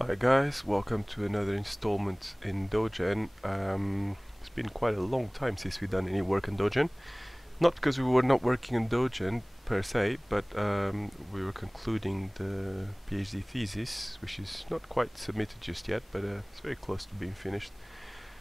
Hi guys, welcome to another installment in Dogen. Um, it's been quite a long time since we've done any work in Dogen. Not because we were not working in Dogen per se, but um, we were concluding the PhD thesis, which is not quite submitted just yet, but uh, it's very close to being finished.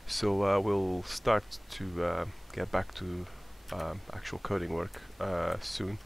So uh, we'll start to uh, get back to um, actual coding work uh, soon.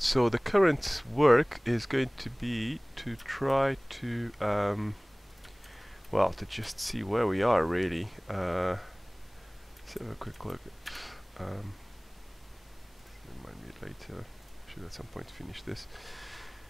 So the current work is going to be to try to um, well to just see where we are really. Uh, let's have a quick look. Um, remind me later. Should at some point finish this.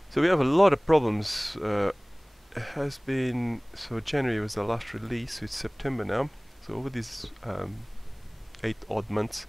So we have a lot of problems. Uh, has been so January was the last release so it's September now. So over these um, eight odd months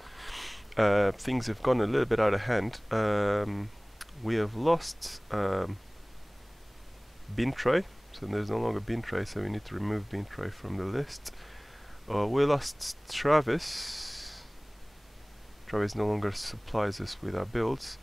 uh, things have gone a little bit out of hand. Um, we have lost um, Bintray, so there's no longer Bintray, so we need to remove Bintray from the list. Uh, we lost Travis. Travis no longer supplies us with our builds.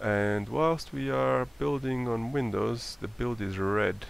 And whilst we are building on Windows, the build is red.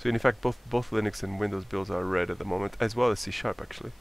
So in fact, both both Linux and Windows builds are red at the moment, as well as C Sharp actually.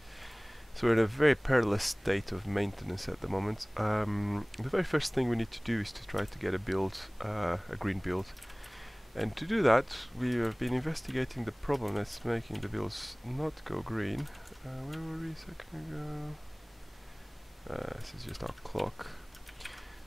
So we're in a very perilous state of maintenance at the moment. Um, the very first thing we need to do is to try to get a build, uh, a green build. And to do that, we have been investigating the problem that's making the builds not go green. Uh, where were we a second ago? Uh, this is just our clock.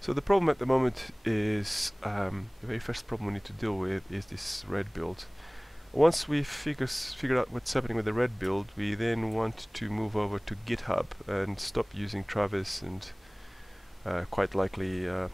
So the problem at the moment is, um, the very first problem we need to deal with is this red build. Once we figure out what's happening with the red build, we then want to move over to GitHub and stop using Travis and uh, quite likely uh,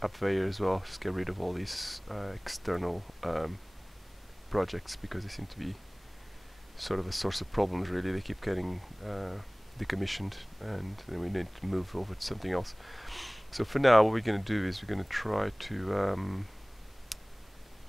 AppVeyor as well. Just get rid of all these uh, external um, projects because they seem to be sort of a source of problems really. They keep getting uh, decommissioned and then we need to move over to something else. So for now what we're going to do is we're going to try to um,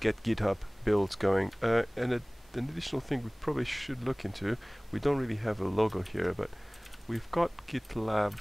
get GitHub builds going. Uh, and a, an additional thing we probably should look into, we don't really have a logo here, but we've got GitLab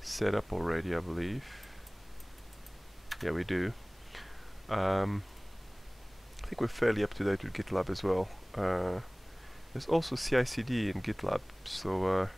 set up already, I believe. Yeah, we do. Um, I think we're fairly up to date with GitLab as well. Uh, there's also CI/CD in GitLab, so uh,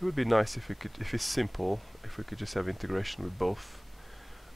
it would be nice if we could, if it's simple, if we could just have integration with both.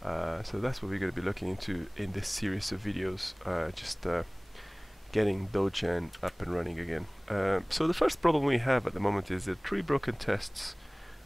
Uh, so that's what we're going to be looking into in this series of videos, uh, just uh, getting Dogen up and running again. Uh, so the first problem we have at the moment is the three broken tests.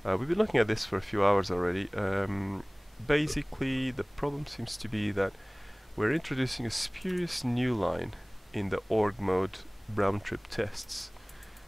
Uh, we've been looking at this for a few hours already. Um, basically, the problem seems to be that we're introducing a spurious new line in the org mode round trip tests.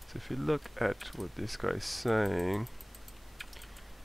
So if you look at what this guy is saying,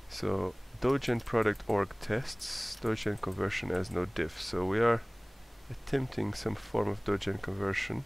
so Dogen product org tests, Dogen conversion as no diff. So we are attempting some form of Dogen conversion,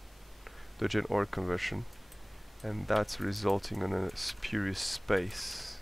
Dogen org conversion, and that's resulting in a spurious space.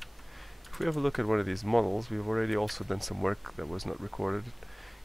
If we have a look at one of these models, we've already also done some work that was not recorded.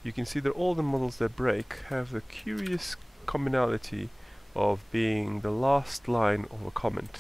You can see that all the models that break have the curious commonality of being the last line of a comment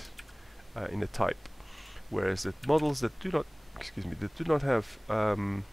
uh, in a type, whereas the models that do not excuse me, that do not have, um,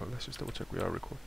oh, let's just double check we are recording.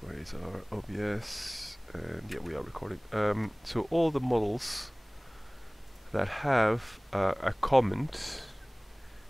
Where is our OBS? And yeah, we are recording. Um, so all the models that have uh, a comment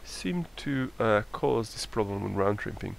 seem to uh, cause this problem when round tripping.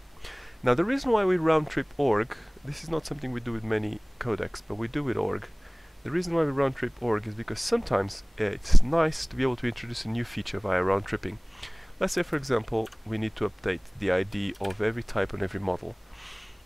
Now the reason why we round trip org, this is not something we do with many codecs, but we do with org. The reason why we round trip org is because sometimes uh, it's nice to be able to introduce a new feature via round tripping. Let's say for example we need to update the ID of every type on every model.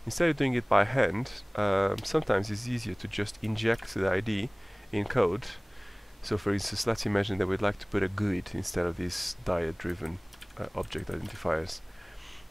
Instead of doing it by hand, um, sometimes it's easier to just inject the ID in code. So for instance, let's imagine that we'd like to put a GUID instead of these diet-driven uh, object identifiers.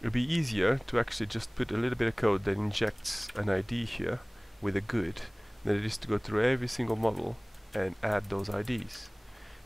It would be easier to actually just put a little bit of code that injects an ID here with a GUID than it is to go through every single model and add those IDs.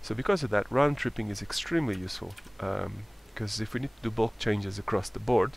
So because of that, round tripping is extremely useful because um, if we need to do bulk changes across the board,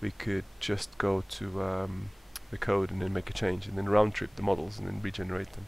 we could just go to um, the code and then make a change and then round trip the models and then regenerate them.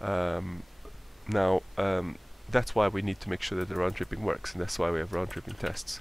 Um, now, um, that's why we need to make sure that the round tripping works and that's why we have round tripping tests.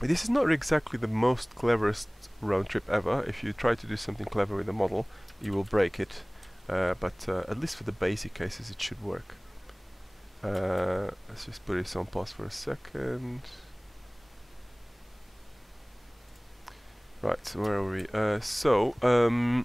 this is not exactly the most cleverest round trip ever. If you try to do something clever with the model, you will break it. Uh, but uh, at least for the basic cases, it should work. Uh, let's just put this on pause for a second. Right, so where are we? Uh, so, um,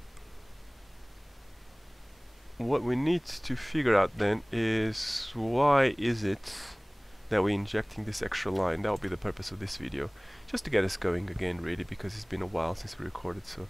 what we need to figure out then is why is it that we're injecting this extra line. That will be the purpose of this video. Just to get us going again really because it's been a while since we recorded so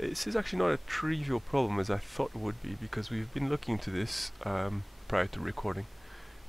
this is actually not a trivial problem as I thought it would be because we've been looking into this um, prior to recording.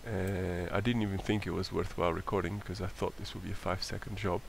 Uh, I didn't even think it was worthwhile recording because I thought this would be a five second job.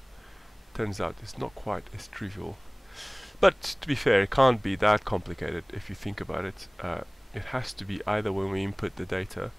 Turns out it's not quite as trivial. But to be fair, it can't be that complicated if you think about it. Uh, it has to be either when we input the data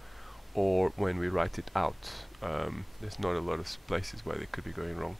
or when we write it out. Um, there's not a lot of places where they could be going wrong.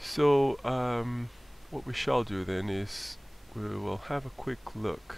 So um, what we shall do then is we will have a quick look.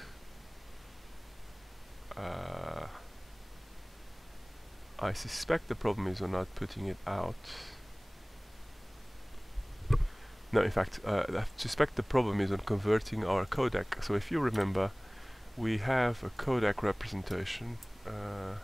Uh, I suspect the problem is we're not putting it out. No, in fact, uh, I suspect the problem is on converting our codec. So if you remember, we have a codec representation. Uh,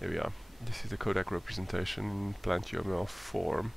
here we are. This is the codec representation in PlantUML form.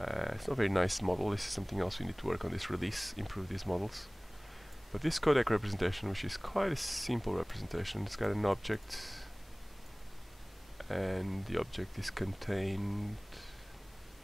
Uh, it's not a very nice model. This is something else we need to work on this release, improve these models. But this codec representation, which is quite a simple representation, it's got an object and the object is contained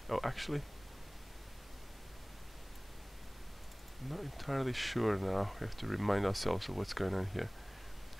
oh actually I'm not entirely sure now we have to remind ourselves of what's going on here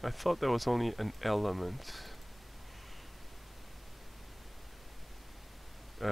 I thought there was only an element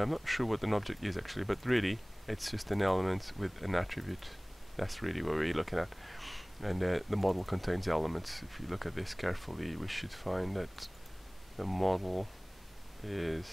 I'm not sure what an object is actually, but really it's just an element with an attribute. That's really what we're looking at. And uh, the model contains elements. If you look at this carefully, we should find that the model is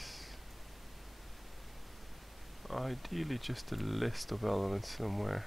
ideally just a list of elements somewhere.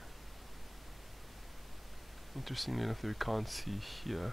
Interestingly enough, we can't see here.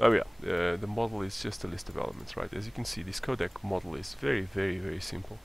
Oh yeah, uh, the model is just a list of elements, right? As you can see, this codec model is very, very, very simple.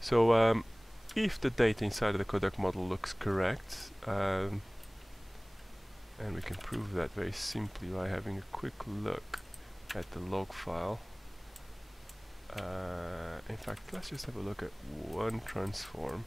So um, if the data inside of the codec model looks correct, um, and we can prove that very simply by having a quick look at the log file. Uh, in fact, let's just have a look at one transform.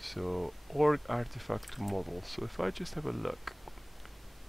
So org artifact model. So if I just have a look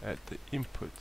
at the input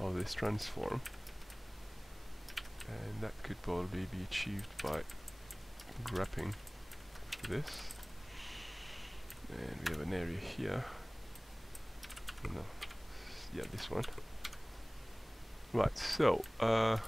of this transform. And that could probably be achieved by grabbing this. And we have an area here. No. Yeah this one. Right so uh,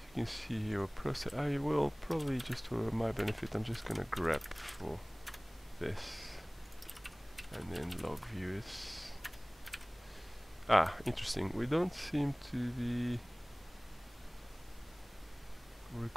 you can see your process I will probably just for my benefit I'm just gonna grab for this and then log views. Ah interesting. We don't seem to be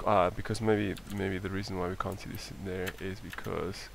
ah because maybe maybe the reason why we can't see this in there is because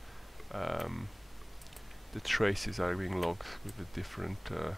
um, the traces are being logged with a different uh,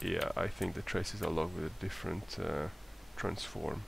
yeah I think the traces are logged with a different uh, transform.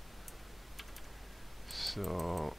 So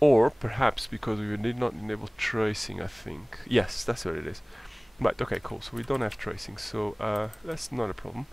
or perhaps because we did not enable tracing I think. Yes that's what it is. Right okay cool. So we don't have tracing so uh, that's not a problem.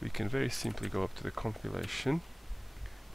We can very simply go up to the compilation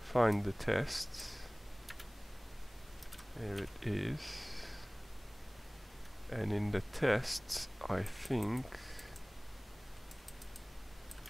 find the tests there it is. And in the tests I think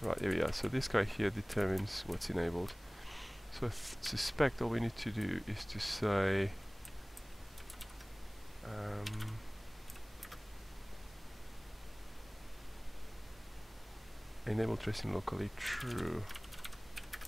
right here we are. So this guy here determines what's enabled so I suspect all we need to do is to say um, enable tracing locally true.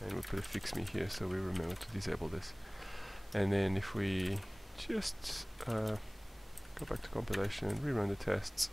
And we'll put a fix me here so we remember to disable this. And then if we just uh, go back to compilation and rerun the tests.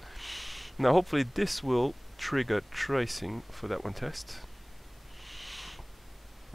Now hopefully this will trigger tracing for that one test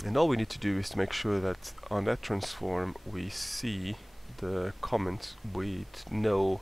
and all we need to do is to make sure that on that transform we see the comment with no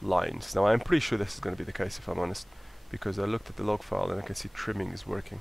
lines. Now I'm pretty sure this is going to be the case if I'm honest, because I looked at the log file and I can see trimming is working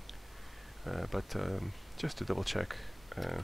uh, but um, just to double check uh,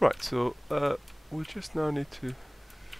right so uh, we just now need to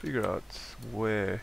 figure out where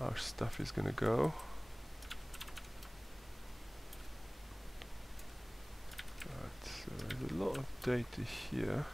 our stuff is gonna go right so there's a lot of data here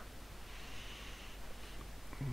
mm.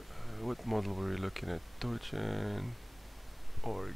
uh, what model were we looking at? Dogen org.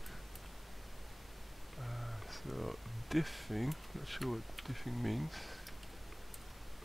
Uh, so diffing, not sure what diffing means,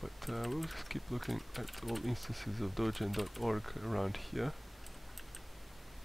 but uh, we'll just keep looking at all instances of dogen.org around here.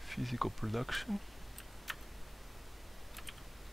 Physical production.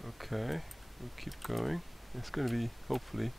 Okay, we'll keep going. It's going to be, hopefully,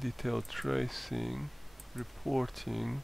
detailed tracing, reporting,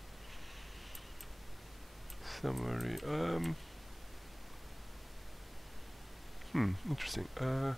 summary. Um, hmm, interesting. Uh,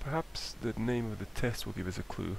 perhaps the name of the test will give us a clue.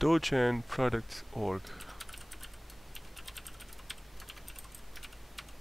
Dogen product org.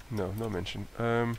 No, no mention. Um,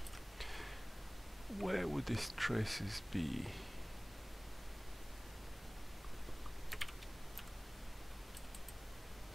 where would these traces be?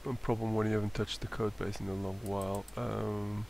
One problem when you haven't touched the code base in a long while. Um,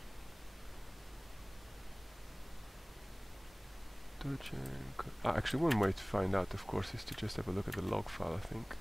ah, actually, one way to find out, of course, is to just have a look at the log file, I think.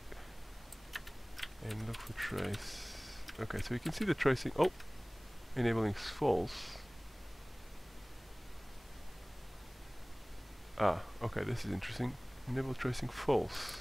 And look for trace. Okay, so you can see the tracing. Oh! Enabling is false. Ah, okay, this is interesting. Enable tracing false.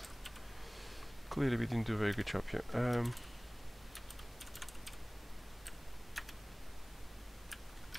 Clearly we didn't do a very good job here. Um,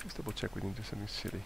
let's double check we didn't do something silly.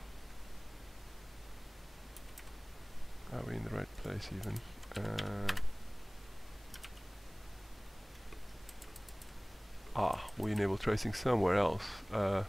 Are we in the right place even? Uh, ah, we enable tracing somewhere else. Uh,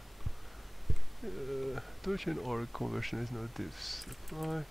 uh, or conversion is no diffs. Apply.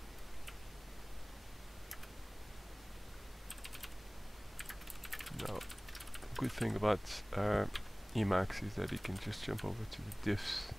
Now, good thing about uh, Emacs is that you can just jump over to the diffs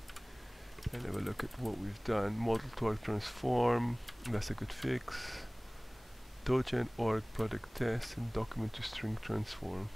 and have a look at what we've done. Model to org transform, that's a good fix. Dogen org product test and document to string transform.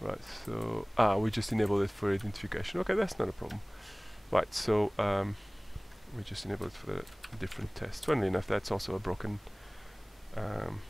Right, so, ah, we just enabled it for identification. Okay, that's not a problem. Right, so, um, we just enabled it for the different tests. Funnily enough, that's also a broken um,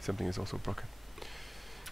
something is also broken.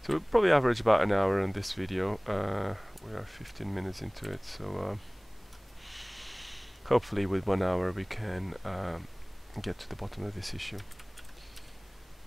So we'll probably average about an hour on this video. Uh, we are 15 minutes into it, so uh, hopefully with one hour we can um, get to the bottom of this issue.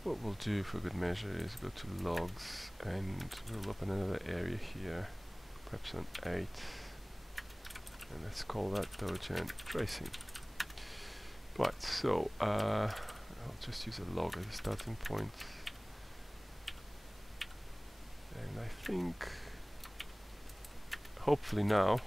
What we'll do for good measure is go to logs and we'll open another area here, perhaps on 8, and let's call that Dogen tracing. Right, so uh, I'll just use a log as a starting point. And I think, hopefully now,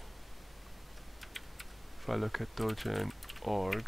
if I look at dogen.org,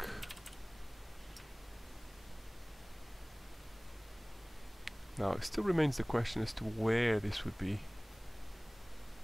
now it still remains the question as to where this would be.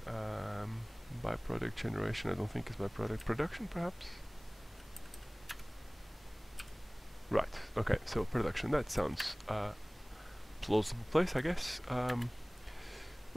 Um, byproduct generation, I don't think it's byproduct production perhaps? Right, okay, so production, that sounds uh, plausible place I guess. Um,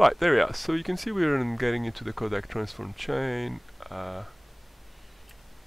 Right, there we are. So you can see we're getting into the codec transform chain, uh,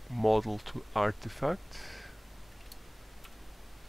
model to artifact.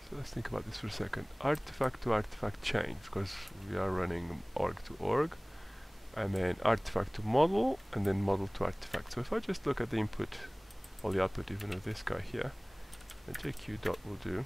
So let's think about this for a second. Artifact to artifact chain, because we are running org to org, and then artifact to model, and then model to artifact. So if I just look at the input, or the output even of this guy here, and jq dot will do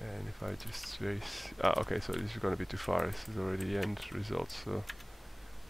and if I just very ah okay so this is going to be too far. This is already the end result so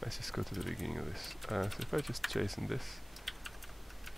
let's just go to the beginning of this. Uh, so if I just JSON this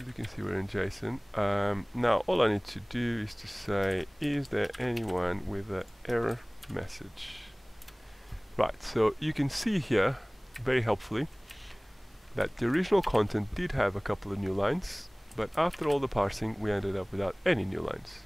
you can see we're in JSON um, now all I need to do is to say is there anyone with an error message? Right so you can see here very helpfully that the original content did have a couple of new lines but after all the parsing we ended up without any new lines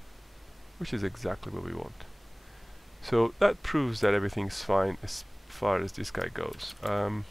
which is exactly what we want. So that proves that everything's fine, as far as this guy goes. Um,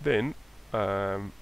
then, um,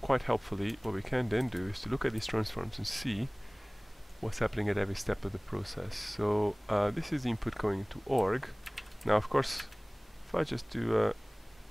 quite helpfully, what we can then do is to look at these transforms and see what's happening at every step of the process. So uh, this is the input going into org. Now, of course, if I just do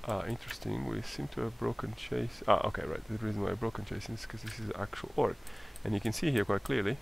Ah, interesting. We seem to have broken chase. Ah, okay, right. The reason why I broken chase is because this is actual org. And you can see here quite clearly,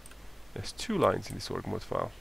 there's two lines in this org mode file.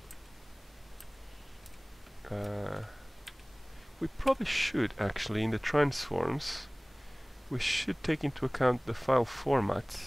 Uh, we probably should actually, in the transforms, we should take into account the file format.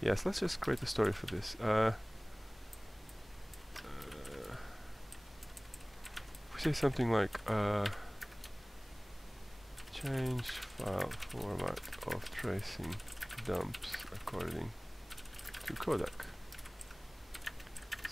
Yes, let's just create a story for this. Uh, uh, we say something like, uh, change file format of tracing dumps according to codec.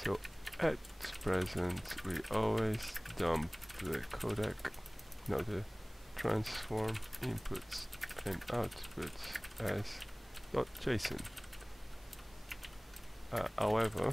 So at present we always dump the codec, no the transform inputs and outputs as .json. Uh, however,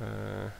uh,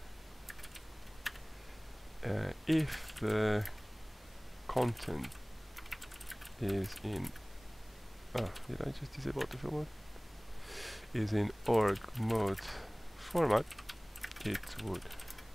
uh, if the content is in ah did I just disable the mode is in org mode format it would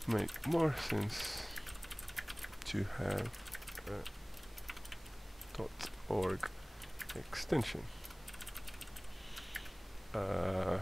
make more sense to have a .org extension. Uh,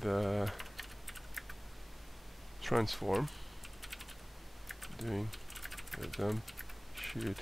the transform doing the dump should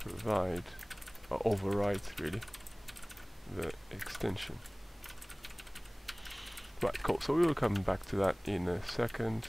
provide or overwrite really the extension right cool. So we will come back to that in a second.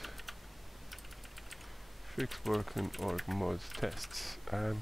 Fix working org modes tests. Um,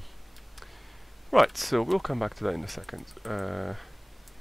right so we'll come back to that in a second. Uh,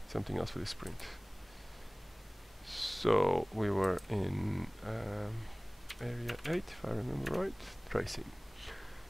something else for this sprint. So we were in um, area 8 if I remember right tracing.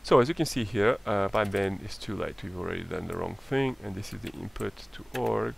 So as you can see here, uh, by then it's too late. We've already done the wrong thing, and this is the input to org,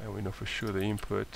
and we know for sure the input.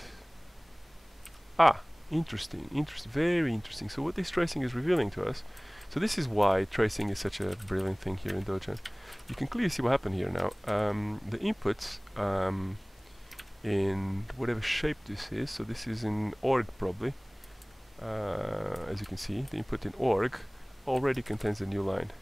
Ah, interesting, interesting, very interesting. So what this tracing is revealing to us, so this is why tracing is such a brilliant thing here in Dogen. You can clearly see what happened here now. Um, the inputs um, in whatever shape this is, so this is in org probably, uh, as you can see, the input in org already contains a new line.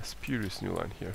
A spurious new line here.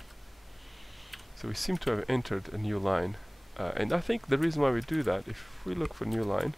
So we seem to have entered a new line. Uh, and I think the reason why we do that, if we look for new line,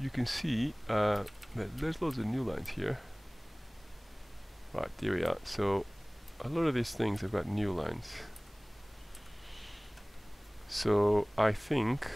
you can see uh, that there's loads of new lines here. Right, there we are. So a lot of these things have got new lines. So I think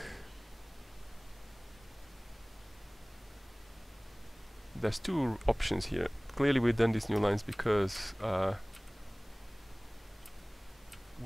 there's two options here. Clearly we've done these new lines because uh,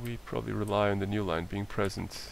we probably rely on the new line being present.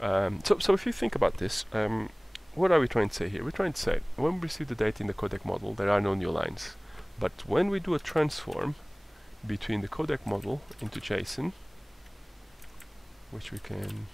Um, so, so if you think about this, um, what are we trying to say here? We're trying to say, when we receive the data in the codec model, there are no new lines. But when we do a transform between the codec model into JSON, which we can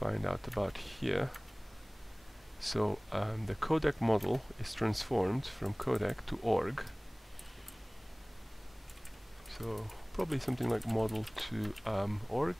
find out about here, so um, the codec model is transformed from codec to org. So probably something like model to um, org.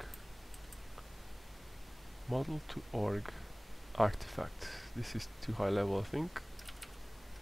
Model to org artifact. This is too high level I think.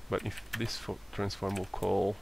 But if this transform will call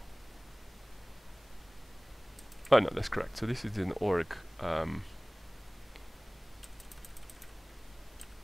Oh no, that's correct. So this is an org um,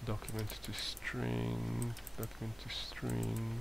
document to string, document to string.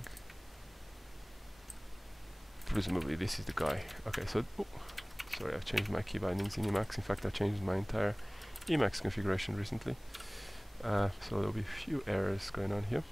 Presumably this is the guy. Okay, so, oh, sorry, I've changed my key bindings in Emacs. In fact, I've changed my entire Emacs configuration recently. Uh, so there'll be a few errors going on here.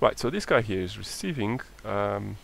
Right, so this guy here is receiving um,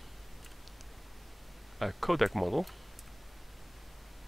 a codec model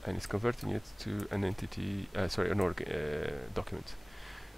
and is converting it to an entity, uh, sorry, an org uh, document.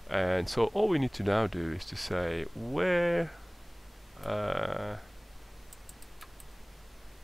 And so all we need to now do is to say where uh,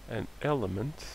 an element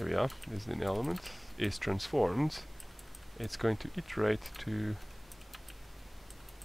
there we are, this is an element, is transformed, it's going to iterate to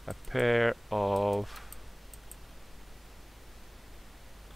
a pair of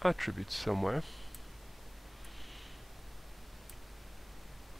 attributes somewhere.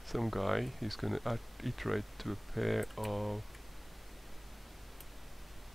Some guy is going to iterate to a pair of.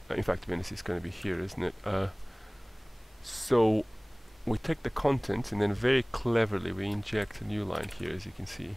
Uh, in fact, be honest, going to be here, isn't it? Uh, so we take the content and then very cleverly we inject a new line here, as you can see.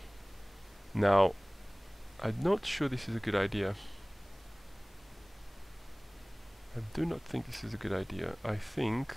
Now, I'm not sure this is a good idea. I do not think this is a good idea. I think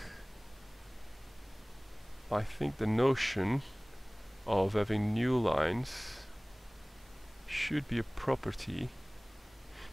I think the notion of having new lines should be a property.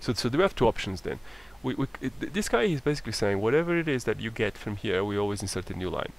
So, so do we have two options then? We, we it, this guy is basically saying whatever it is that you get from here, we always insert a new line.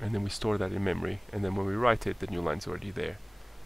And then we store that in memory. And then when we write it, the new line's already there.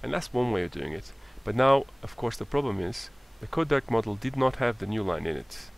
And that's one way of doing it. But now, of course, the problem is the CodeDirect model did not have the new line in it.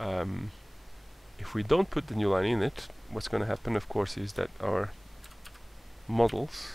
Um, if we don't put the new line in it, what's going to happen, of course, is that our models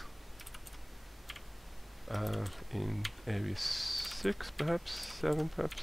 uh, in area 6 perhaps, 7 perhaps,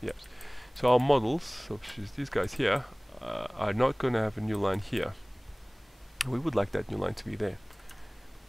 yes. So our models, is these guys here, uh, are not going to have a new line here. We would like that new line to be there.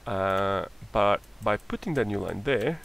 Uh, but by putting that new line there,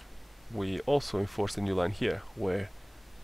we also enforce a new line here, where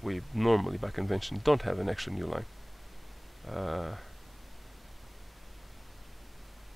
we normally, by convention, don't have an extra new line. Uh,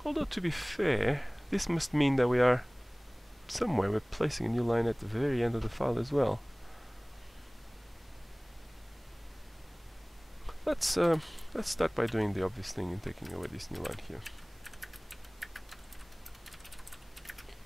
although to be fair, this must mean that we are somewhere we're placing a new line at the very end of the file as well. Let's uh, let's start by doing the obvious thing and taking away this new line here.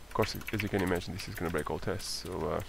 Of course, as you can imagine, this is going to break all tests, so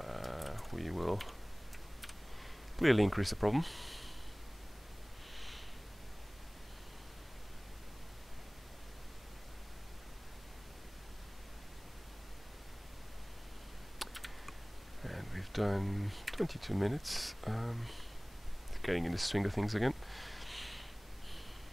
uh, uh, we will clearly increase the problem. And we've done 22 minutes. Um, getting in the swing of things again.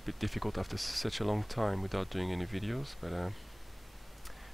Bit difficult after such a long time without doing any videos, but uh,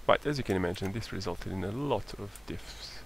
but as you can imagine, this resulted in a lot of diffs.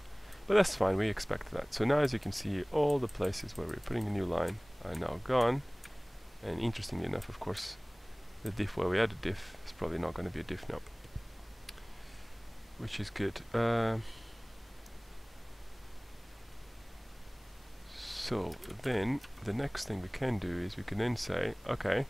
But that's fine, we expect that. So now as you can see, all the places where we're putting a new line are now gone. And interestingly enough, of course, the diff where we had a diff is probably not going to be a diff now. Which is good. Uh, so then, the next thing we can do is we can then say, okay,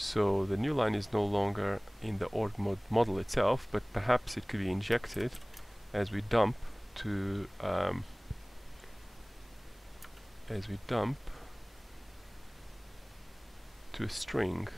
so the new line is no longer in the org mod model itself, but perhaps it could be injected as we dump to um, as we dump to a string.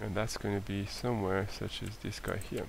And that's going to be somewhere such as this guy here.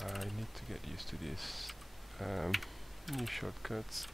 I need to get used to this um, new shortcuts.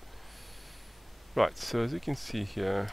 Right so as you can see here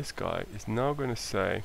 this guy is now going to say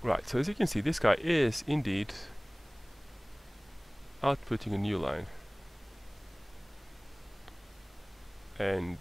Right, so as you can see, this guy is indeed outputting a new line. And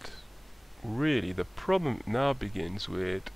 really, the problem now begins with...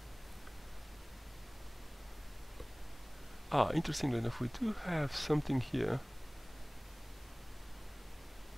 Ah, interestingly enough, we do have something here.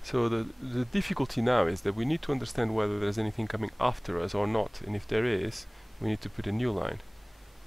So the, the difficulty now is that we need to understand whether there's anything coming after us or not. And if there is, we need to put a new line.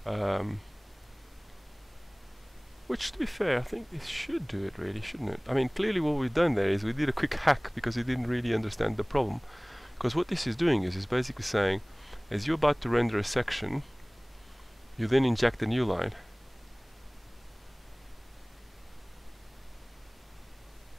Um, which, to be fair, I think this should do it really, shouldn't it? I mean, clearly what we've done there is we did a quick hack because we didn't really understand the problem. Because what this is doing is, is basically saying, as you're about to render a section, you then inject a new line.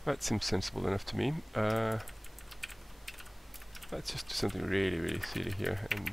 That seems sensible enough to me. Uh, let's just do something really, really silly here, and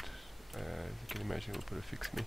uh, as you can imagine, we'll put a fix me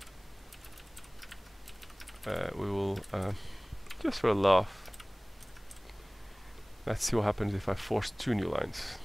uh, we will, uh, just for a laugh, let's see what happens if I force two new lines.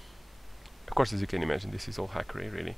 Of course, as you can imagine, this is all hackery, really.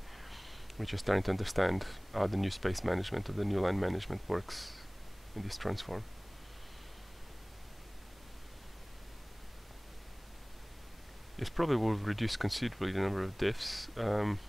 We're just starting to understand how the new space management or the new line management works in this transform. This probably will reduce considerably the number of diffs. Um,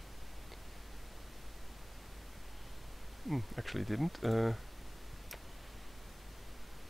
mm, actually didn't. Uh,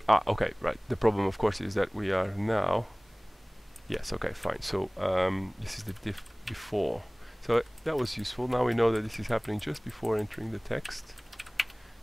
Ah, okay, right. The problem, of course, is that we are now Yes, okay, fine. So um, this is the diff before. So that was useful. Now we know that this is happening just before entering the text.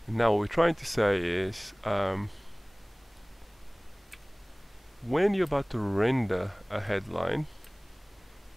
And now what we're trying to say is um, when you're about to render a headline,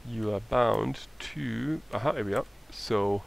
you are bound to... Aha, here we are. So,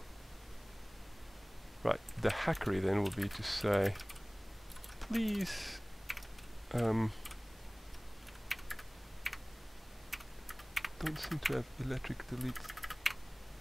right, the hackery then would be to say, please um, don't seem to have electric delete.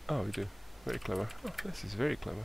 Oh, we do. Very clever. Oh, this is very clever.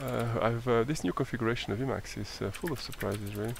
Uh, I've uh, this new configuration of Emacs is uh, full of surprises, really.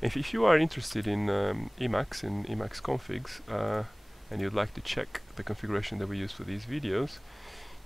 If, if you are interested in um, Emacs, in Emacs configs, uh, and you'd like to check the configuration that we use for these videos,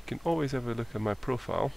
you can always have a look at my profile.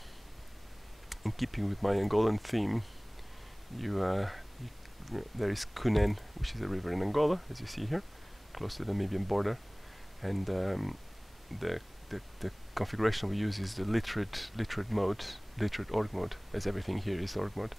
In keeping with my Angolan theme, you, uh, you there is Cunene, which is a river in Angola, as you see here, close to the Namibian border, and um, the, the the configuration we use is the literate literate mode, literate org mode, as everything here is org mode,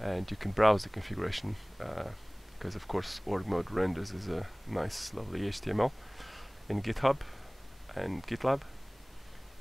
and you can browse the configuration because uh, of course org mode renders as a nice, lovely HTML in GitHub and GitLab.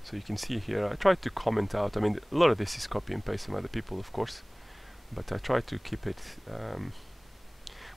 So you can see here, I tried to comment out, I mean a lot of this is copy and paste from other people of course, but I tried to keep it um,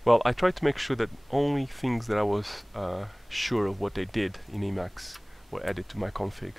well I tried to make sure that only things that I was uh, sure of what they did in Emacs were added to my config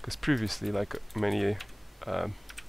because previously like many uh,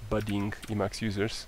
budding Emacs users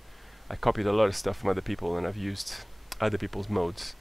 I copied a lot of stuff from other people and I've used other people's modes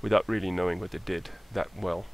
without really knowing what they did that well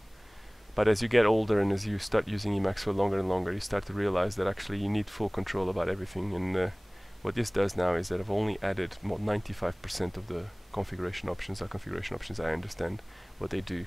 but as you get older and as you start using Emacs for longer and longer you start to realize that actually you need full control about everything and uh, what this does now is that I've only added 95% of the configuration options. Our configuration options, I understand what they do,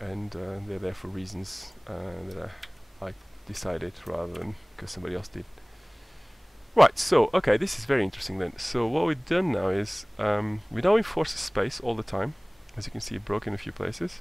and uh, they're there for reasons uh, that I, I decided rather than because somebody else did. Right, so, okay, this is very interesting then. So what we've done now is, um, we now enforce space all the time. As you can see, it broke in a few places.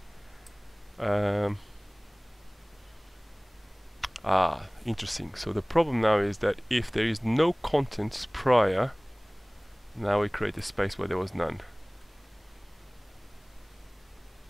Um, Ah, interesting. So the problem now is that if there is no contents prior, now we create a space where there was none.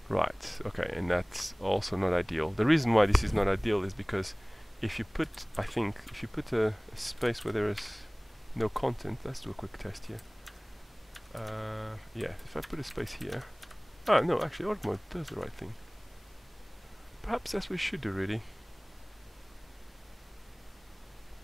Right, okay, and that's also not ideal. The reason why this is not ideal is because if you put, I think, if you put a, a space where there is no content, let's do a quick test here. Uh, yeah, if I put a space here, ah, no, actually org mode does the right thing. Perhaps that's what we should do really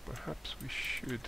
perhaps we should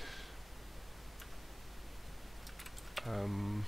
um,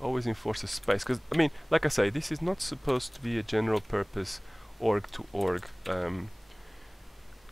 always enforce a space because I mean like I say this is not supposed to be a general purpose org to org um,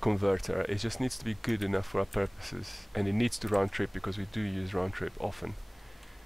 converter it just needs to be good enough for our purposes and it needs to round trip because we do use round trip often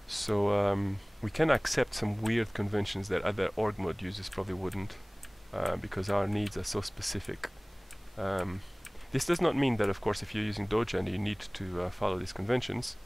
so um, we can accept some weird conventions that other org mode users probably wouldn't uh, because our needs are so specific um, this does not mean that, of course, if you're using Dogen, you need to uh, follow these conventions.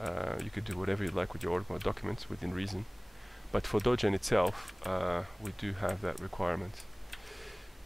Uh, you could do whatever you like with your org mode documents within reason. But for Dogen itself, uh, we do have that requirement.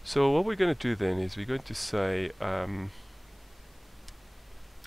So what we're going to do then is we're going to say um,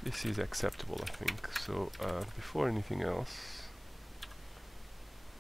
this is acceptable, I think. So uh, before anything else,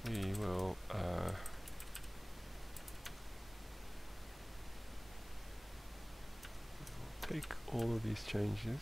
we will uh, take all of these changes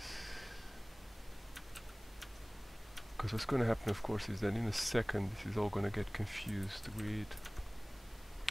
because what's going to happen of course is that in a second this is all going to get confused with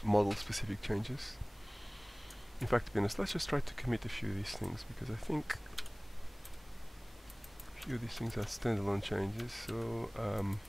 model specific changes in fact to be honest let's just try to commit a few of these things because I think a few of these things are standalone changes so um,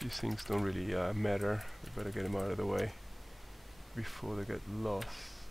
these things don't really uh, matter. We better get them out of the way before they get lost.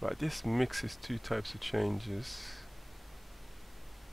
Right, this mixes two types of changes.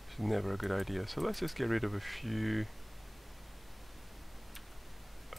Which is never a good idea. So let's just get rid of a few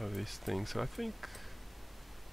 of these things. So I think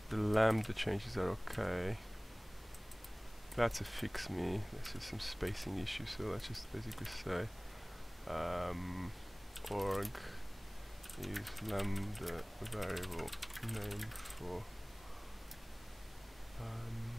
the lambda changes are okay. That's a fix me. That's just some spacing issue. So let's just basically say um, org use lambda variable name for Um,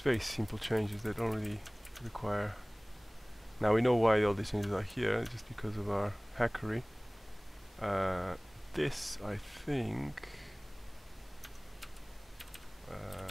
just very simple changes that don't really require. Now we know why all these changes are here just because of our hackery. Uh, this I think uh,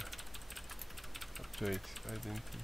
update identity.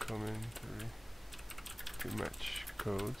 Commentary to match code.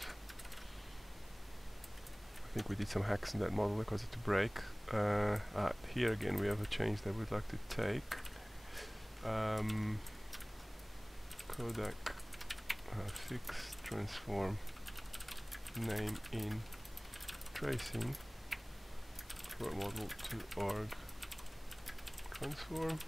I think we did some hacks in that model that caused it to break. Uh, ah, here again we have a change that we'd like to take um, codec uh, fix transform name in tracing for model to org transform.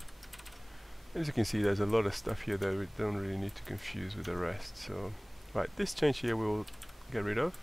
As you can see there's a lot of stuff here that we don't really need to confuse with the rest so right this change here we will get rid of.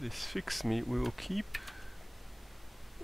This fix me we will keep.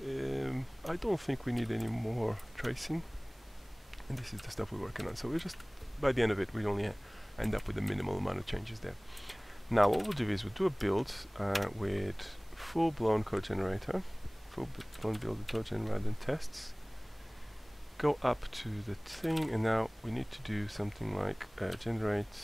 Um, I don't think we need any more tracing and this is the stuff we're working on. So we just by the end of it we only end up with a minimal amount of changes there. Now what we'll do is we'll do a build uh, with full-blown code generator. Full-blown build with code generator than tests. Go up to the thing and now we need to do something like uh, generate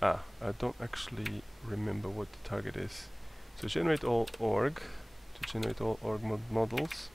ah I don't actually remember what the target is. So generate all org to generate all org mode models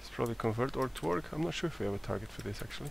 it's probably convert org to org. I'm not sure if we have a target for this actually.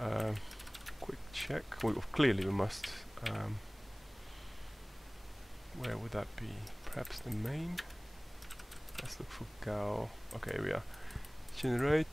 Uh, quick check. Well, clearly we must. Um, where would that be? Perhaps the main? Let's look for cow. Okay, we are. Generate.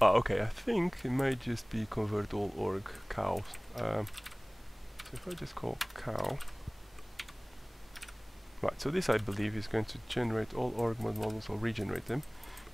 Ah, okay, I think it might just be convert all org cow. Um, so if I just call cow. Right, so this I believe is going to generate all org mode models or regenerate them.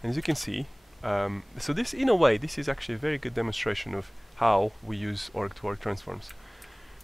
And as you can see, um, so this, in a way, this is actually a very good demonstration of how we use org-to-org -org transforms.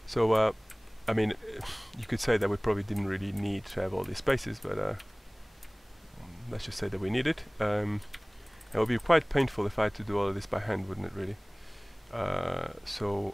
So, uh, I mean, you could say that we probably didn't really need to have all these spaces, but uh, let's just say that we need it. Um, it would be quite painful if I had to do all of this by hand, wouldn't it, really? Uh, so,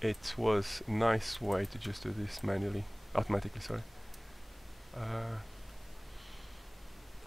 it was a nice way to just do this manually, automatically, sorry.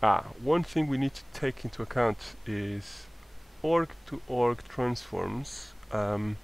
Ah, one thing we need to take into account is org to org transforms um,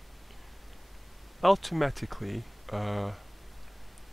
automatically uh,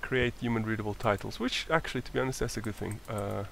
create human readable titles, which actually, to be honest, that's a good thing. Uh,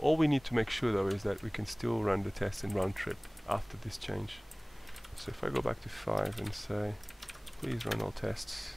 all we need to make sure though is that we can still run the test in round trip after this change. So if I go back to 5 and say, please run all tests,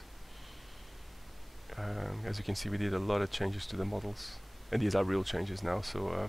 um, as you can see we did a lot of changes to the models, and these are real changes now, so uh,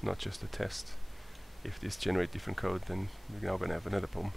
it's not just a test. If this generate different code, then we're now going to have another problem.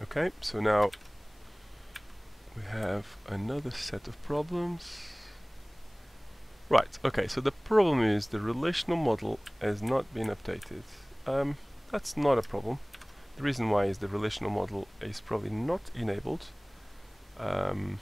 Okay, so now we have another set of problems. Right, okay, so the problem is the relational model has not been updated. Um, that's not a problem. The reason why is the relational model is probably not enabled. Um,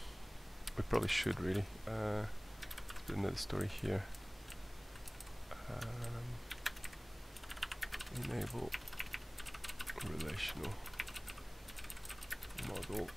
we probably should really. Uh, another story here. Um, enable relational model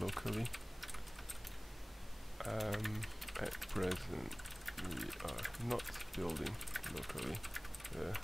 locally. Um, at present, we are not building locally the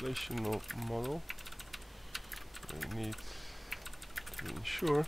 relational model. We need to ensure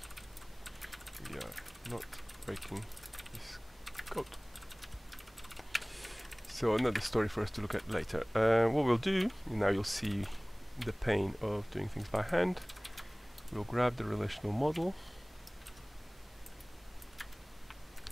we are not breaking this code. So another story for us to look at later. Uh, what we'll do, now you'll see the pain of doing things by hand. We'll grab the relational model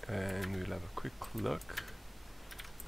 and we'll have a quick look.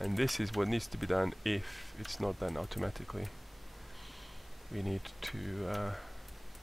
And this is what needs to be done if it's not done automatically. We need to, uh,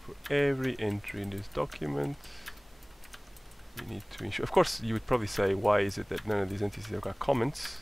for every entry in this document, we need to ensure, of course you would probably say why is it that none of these entities have got comments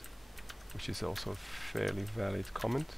which is also a fairly valid comment.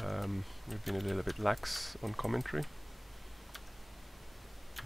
Um, we've been a little bit lax on commentary.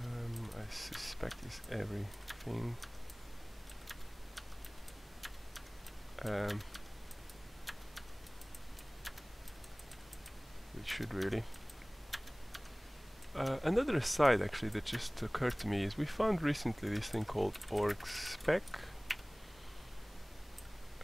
Um, I suspect is everything. Um, we should really. uh, another aside actually that just occurred to me is we found recently this thing called org spec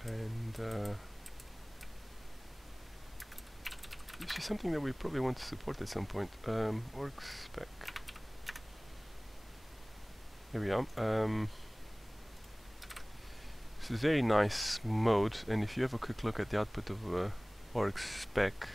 and uh, this is something that we probably want to support at some point. Um, org spec. Here we are. Um, this is a very nice mode and if you have a quick look at the output of uh, org spec.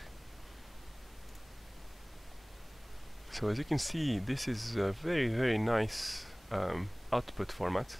So as you can see this is a very very nice um, output format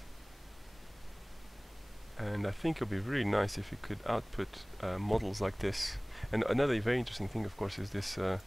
and I think it would be really nice if you could output uh, models like this. And another very interesting thing of course is this uh,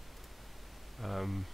um,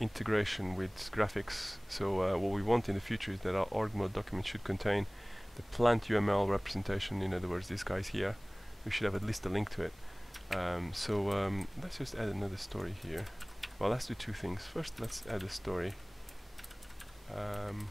integration with graphics. So uh, what we want in the future is that our org mode document should contain the PlantUML representation. In other words these guys here. We should have at least a link to it. Um, so um, let's just add another story here. Well let's do two things. First let's add a story. Um,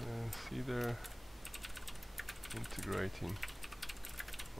uh, either integrating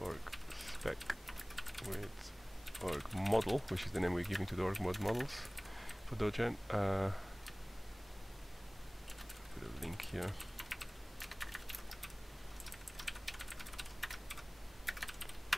org spec with org model which is the name we're giving to the org mode models for Dogen uh, put a link here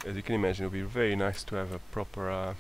as you can imagine it would be very nice to have a proper uh,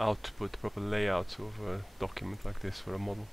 output, proper layout of a document like this for a model.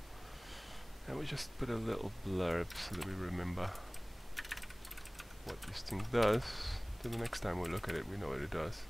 And we just put a little blurb so that we remember what this thing does. So the next time we look at it we know what it does.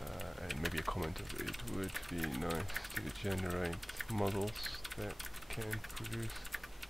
Uh, and maybe a comment of it would be nice to generate models that can produce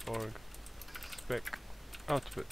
org spec output.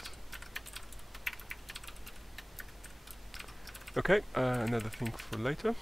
Okay, uh, another thing for later.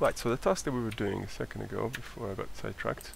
Right, so the task that we were doing a second ago, before I got sidetracked,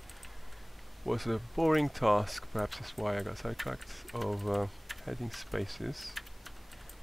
was a boring task, perhaps that's why I got sidetracked, of uh, heading spaces.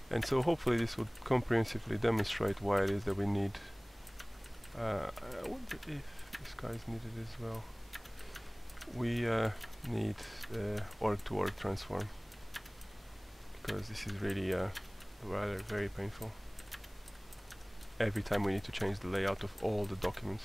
And so hopefully this would comprehensively demonstrate why it is that we need... Uh, I wonder if this guy is needed as well. We uh, need the org-to-org transform, because this is really uh, rather very painful every time we need to change the layout of all the documents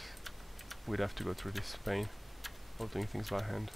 we'd have to go through this pain of doing things by hand.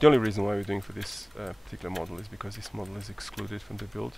The only reason why we're doing for this uh, particular model is because this model is excluded from the build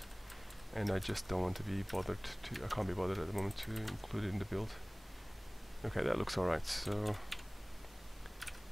and I just don't want to be bothered to, I can't be bothered at the moment to include it in the build. Okay, that looks alright, so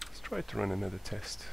let's try to run another test.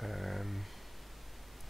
Um,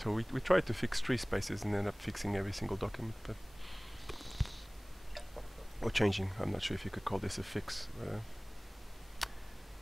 so we, we tried to fix tree spaces and end up fixing every single document, but or changing. I'm not sure if you could call this a fix. Uh,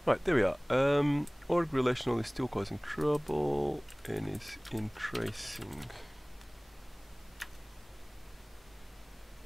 right, there we are. Um, org relational is still causing trouble and it's in tracing.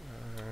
Uh,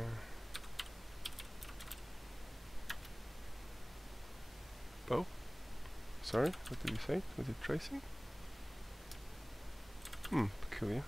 oh, sorry, what did you say? Was it tracing? Hmm, peculiar.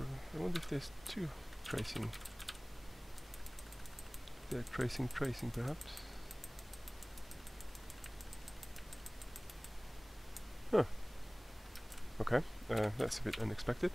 I wonder if there's two tracing. Tracing, tracing perhaps. Huh. Okay, uh, that's a bit unexpected.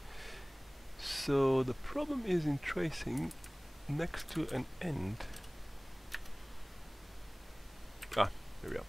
So the problem is in tracing next to an end. Ah, there we are.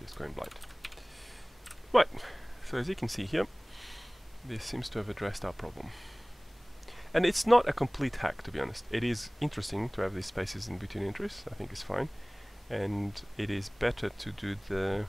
Just going blind. Right, so as you can see here, this seems to have addressed our problem. And it's not a complete hack, to be honest. It is interesting to have these spaces in between entries. I think it's fine. And it is better to do the...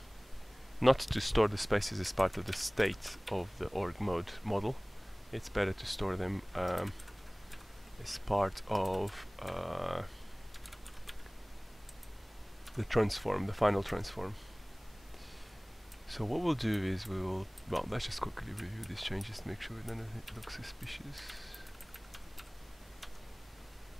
not to store the spaces as part of the state of the org mode model. It's better to store them um, as part of uh, the transform, the final transform. So what we'll do is we will, well, let's just quickly review these changes to make sure none of it looks suspicious.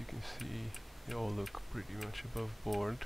You can see, they all look pretty much above board.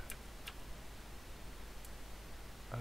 Um,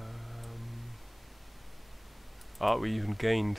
ah, we even gained,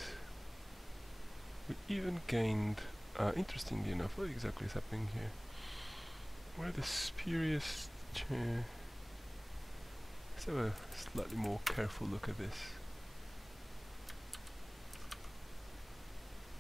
we even gained, uh, interestingly enough, what exactly is happening here? Where the spurious chair, Let's have a slightly more careful look at this.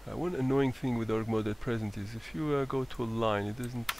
Uh, one annoying thing with org mode at present is if you uh, go to a line, it doesn't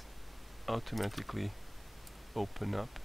automatically open up.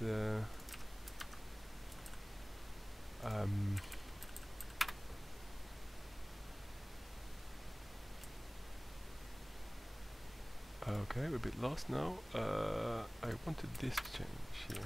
The um, okay we're a bit lost now. Uh, I wanted this to change here.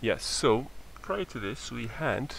Yes so prior to this we had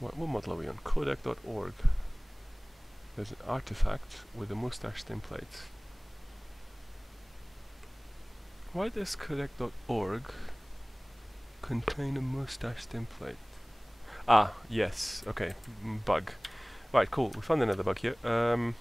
what, what model are we on? codec.org there's an artifact with a mustache template why does codec.org contain a mustache template? Ah, yes, okay, bug. Right, cool, we found another bug here. Um,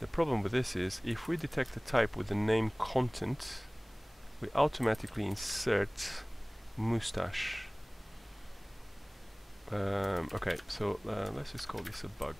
the problem with this is, if we detect a type with the name content, we automatically insert mustache. Um, okay, so uh, let's just call this a bug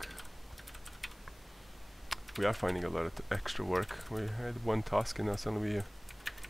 we are finding a lot of extra work. We had one task and now suddenly we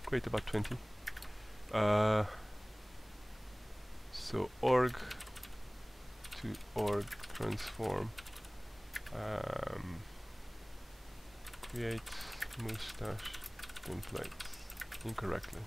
create about 20. Uh, so org to org transform um, create mustache templates incorrectly.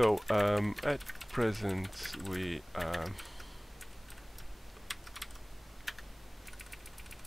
So um, at present we um,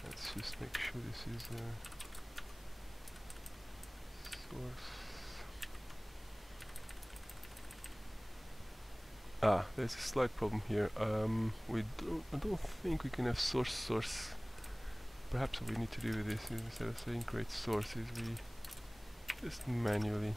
let's just make sure this is a source. Ah, there's a slight problem here. Um, we don't, I don't think we can have source source. Perhaps what we need to do with this is instead of saying create sources, we just manually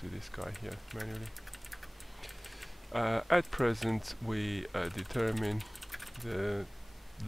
do this guy here manually. Uh, at present we uh, determine the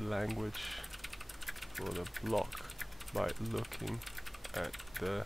language for the block by looking at the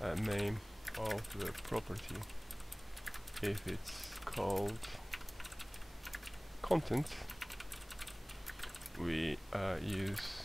uh, name of the property. If it's called content, we uh, use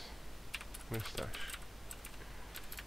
mustache.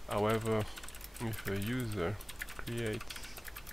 However, if a user creates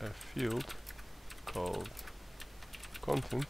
a field called content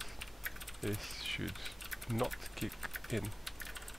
this should not kick in.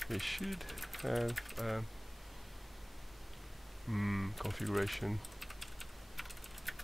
We should have a mm, configuration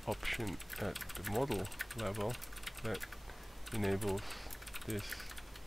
option at the model level that enables this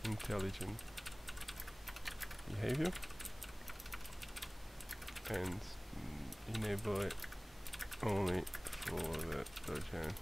intelligent behavior and enable it only for the Dogen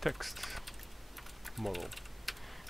text model.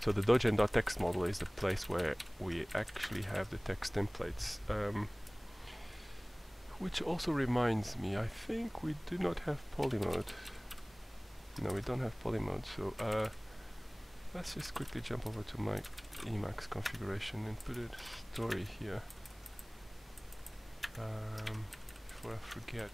So the dogen.text model is the place where we actually have the text templates. Um, which also reminds me, I think we do not have polymode. No, we don't have polymode, so uh, let's just quickly jump over to my Emacs configuration and put a story here. Um, before I forget,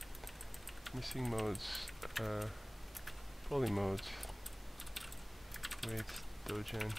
missing modes. Uh, Poly modes with Dogen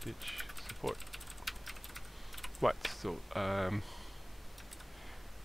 stitch support. Right, so um,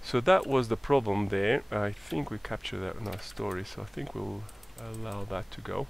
so that was the problem there. I think we captured that in our story, so I think we'll allow that to go.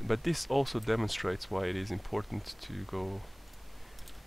But this also demonstrates why it is important to go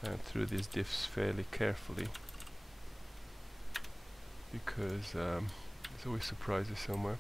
uh, through these diffs fairly carefully because um, there's always surprises somewhere.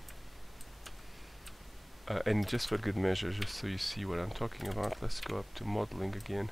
Uh, and just for good measure, just so you see what I'm talking about, let's go up to modeling again.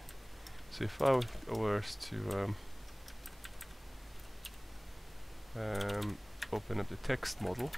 So if I were to um, um, open up the text model,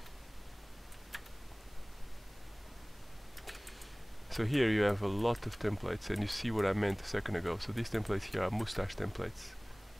so here you have a lot of templates and you see what I meant a second ago. So these templates here are mustache templates.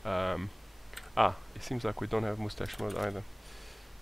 Um, ah, it seems like we don't have mustache mode either.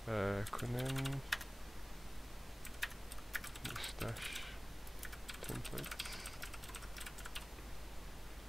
Uh, dash templates.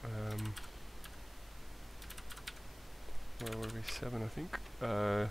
Um, where were we? Seven, I think. Uh,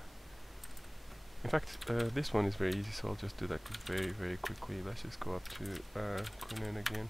in fact, uh, this one is very easy, so I'll just do that very, very quickly. Let's just go up to uh, Cunene again.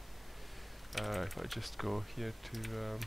Uh, if I just go here to um,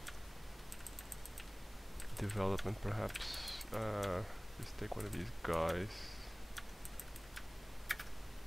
development, perhaps uh, just take one of these guys.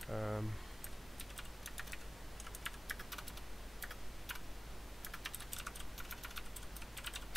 Um,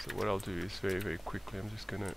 so what I'll do is very very quickly I'm just gonna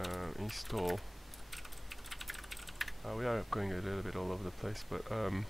uh, install uh, we are going a little bit all over the place but um,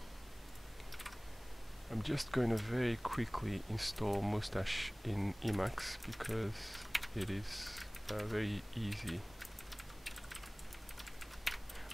I'm just going to very quickly install Mustache in Emacs because it is uh, very easy.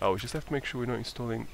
Oh, we just have to make sure we're not installing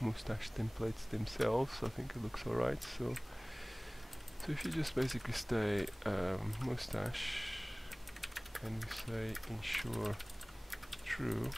Mustache templates themselves. I think it looks alright. So, so if you just basically stay um, Mustache and we say ensure true,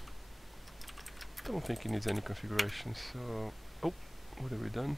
don't think it needs any configuration. So, oh, what have we done?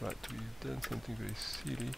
Right, we've done something very silly.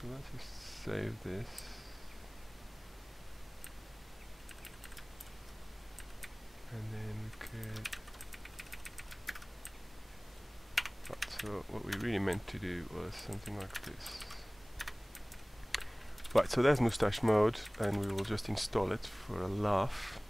So let's just save this. And then we could... Right, so what we really meant to do was something like this. Right, so there's Mustache mode, and we will just install it for a laugh.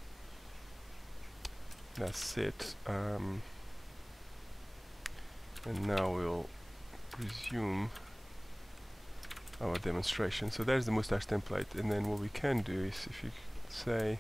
That's it. Um, and now we'll resume our demonstration. So there's the mustache template and then what we can do is if you say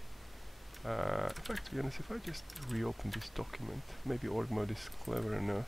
uh, in fact to be honest if I just reopen this document maybe org mode is clever enough.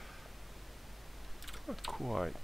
Not quite.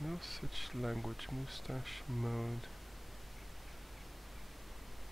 No such language mustache mode.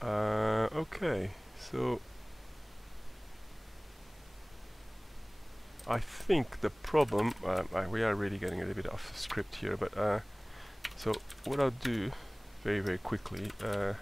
Uh, okay so I think the problem, uh, we are really getting a little bit off script here, but uh, so what I'll do very very quickly, uh,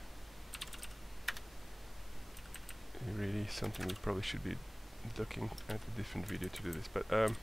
really something we probably should be looking at a different video to do this, but um,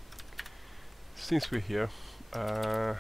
since we're here, uh,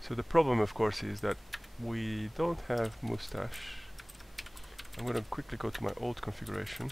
so the problem of course is that we don't have mustache. I'm going to quickly go to my old configuration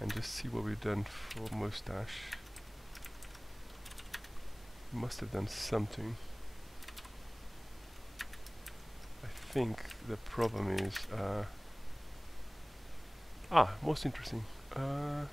and just see what we've done for mustache. Must have done something. I think the problem is uh, ah most interesting. Uh,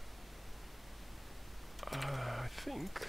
uh, I think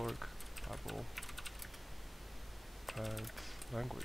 org babel language.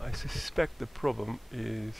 I suspect the problem is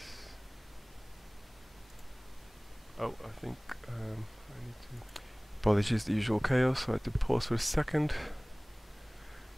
Oh, I think um, I need to... Apologies, the usual chaos, so I had to pause for a second.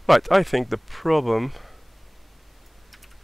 Right, I think the problem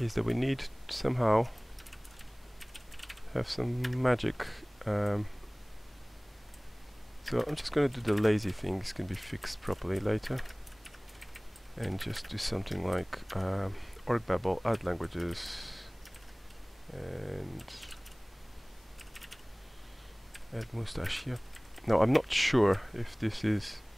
is that we need somehow have some magic. Um, so I'm just going to do the lazy thing, this can be fixed properly later. And just do something like um, org babel add languages and add mustache here. Now I'm not sure if this is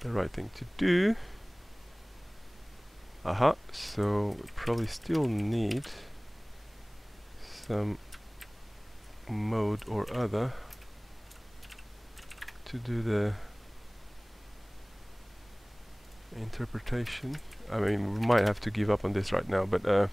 the right thing to do. Aha, so we probably still need some mode or other to do the interpretation. I mean, we might have to give up on this right now, but uh,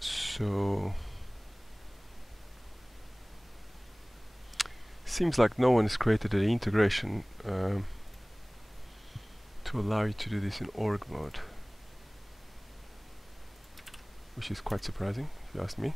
so seems like no one has created an integration um, to allow you to do this in org mode which is quite surprising if you ask me.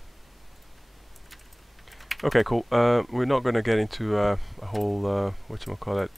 Okay cool. Uh, we're not gonna get into uh, a whole uh, whatchamacallit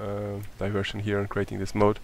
uh, diversion here on creating this mode.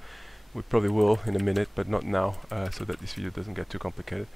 We probably will in a minute but not now uh, so that this video doesn't get too complicated.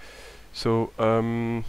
So um,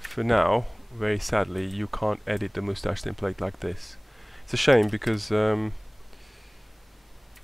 for now very sadly you can't edit the mustache template like this. It's a shame because um,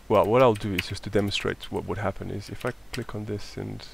well what I'll do is just to demonstrate what would happen is if I click on this and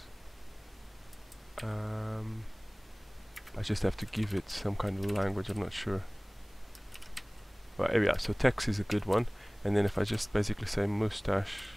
um, I just have to give it some kind of language I'm not sure. Well here we are so text is a good one. And then if I just basically say mustache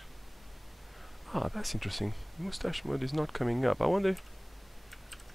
ah that's interesting. Mustache mode is not coming up. I wonder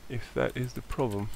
if that is the problem.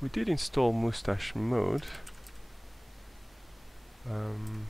We did install mustache mode. Um,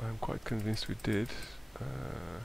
I'm quite convinced we did. Uh,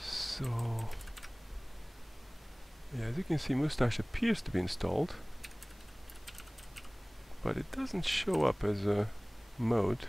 so, yeah, as you can see, Mustache appears to be installed, but it doesn't show up as a mode.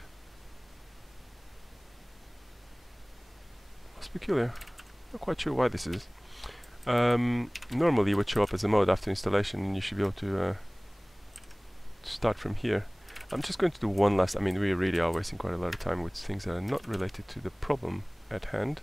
That's peculiar. Not quite sure why this is. Um, normally it would show up as a mode after installation and you should be able to uh, start from here. I'm just going to do one last, I mean we really are wasting quite a lot of time with things that are not related to the problem at hand.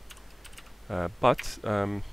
Uh, but, um,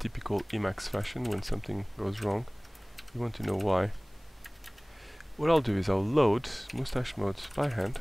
typical Emacs fashion, when something goes wrong, you want to know why. What I'll do is I'll load Mustache mode by hand.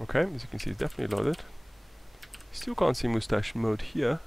Okay, as you can see it's definitely loaded. Still can't see Mustache mode here.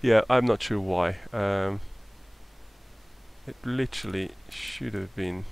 Yeah, I'm not sure why. Um, it literally should have been.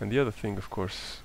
And the other thing of course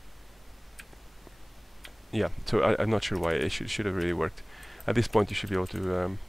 yeah so I, am not sure why it should, should have really worked. At this point you should be able to um,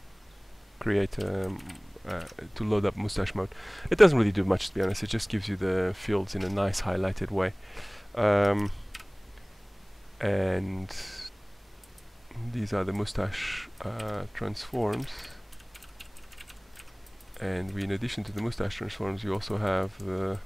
create um, uh, to load up mustache mode. It doesn't really do much to be honest. It just gives you the fields in a nice highlighted way. Um, and these are the mustache uh, transforms and we in addition to the mustache transforms you also have the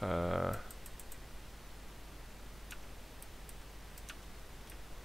uh,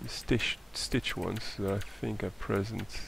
stitch stitch ones that I think are present.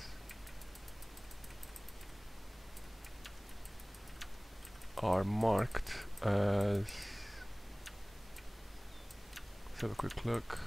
Are marked as let's have a quick look.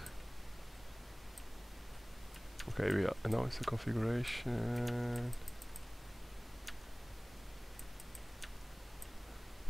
Okay we are now it's the configuration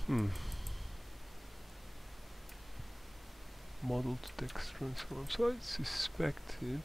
Hmm. Model to text transform. So I suspected.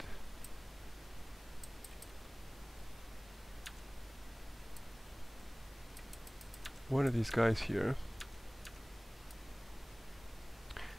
One of these guys here.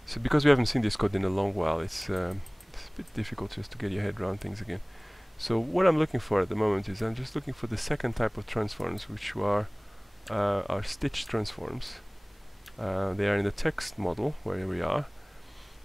So because we haven't seen this code in a long while, it's, um, it's a bit difficult just to get your head around things again. So what I'm looking for at the moment is I'm just looking for the second type of transforms, which are uh, are stitch transforms. Uh, they are in the text model where we are.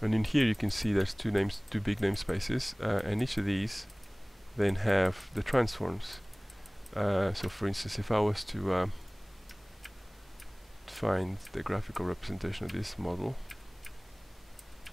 And in here you can see there's two names two big namespaces uh, and each of these then have the transforms. Uh, so for instance if I was to um, find the graphical representation of this model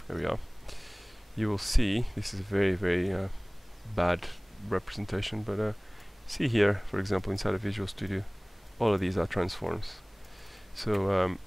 there we are you will see this is a very very uh, bad representation but uh, see here for example inside of Visual Studio all of these are transforms. So um,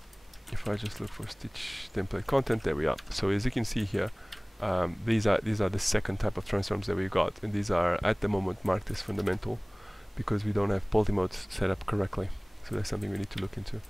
if I just look for stitch template content, there we are. So as you can see here, um, these are these are the second type of transforms that we've got, and these are at the moment marked as fundamental because we don't have polymodes set up correctly. So that's something we need to look into.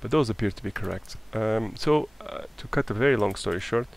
But those appear to be correct. Um, so uh, to cut a very long story short,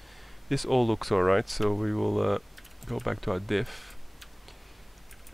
this all looks alright. So we will uh, go back to our diff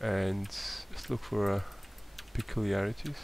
and let's look for uh, peculiarities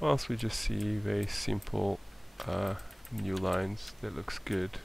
whilst we just see very simple uh, new lines that looks good?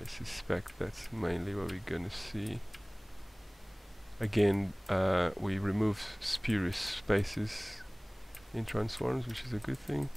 I suspect that's mainly what we're gonna see. Again uh, we remove spurious spaces in transforms which is a good thing.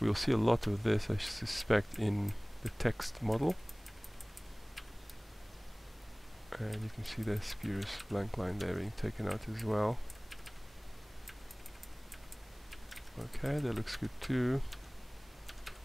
We'll see a lot of this I suspect in the text model. And you can see the spurious blank line there being taken out as well Okay, that looks good too.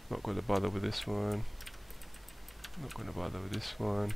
Not going to bother with this one. Not going to bother with this one.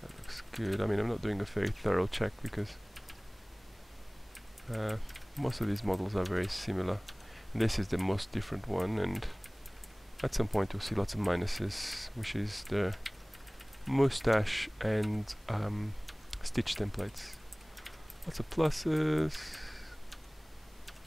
That looks good. I mean, I'm not doing a very thorough check because uh, most of these models are very similar. And this is the most different one, and at some point you'll see lots of minuses, which is the mustache and um, stitch templates. Lots of pluses.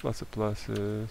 Lots of pluses.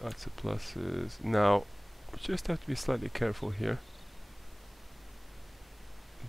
Lots of pluses. Now, we just have to be slightly careful here.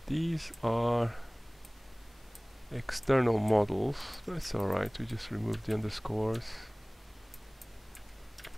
These are external models. That's alright, we just remove the underscores.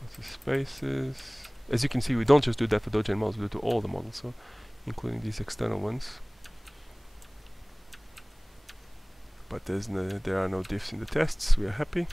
Lots of spaces. As you can see, we don't just do that for Dogecoin models, we do it to all the models, so including these external ones. But there's no, there are no diffs in the tests. We are happy.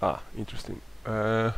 Ah interesting. Uh,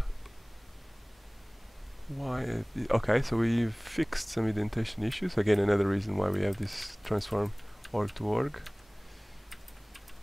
why okay so we've fixed some indentation issues. Again another reason why we have this transform org to org.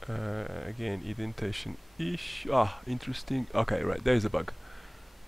Uh, again indentation issue ah interesting. Okay right there's a bug.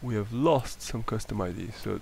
We have lost some custom ID so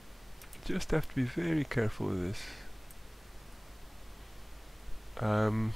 just have to be very careful with this um,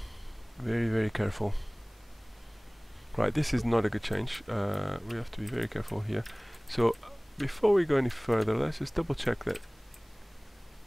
very very careful. Right this is not a good change. Uh, we have to be very careful here. So before we go any further let's just double check that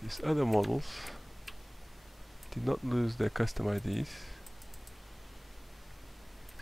these other models did not lose their custom IDs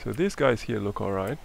so these guys here look alright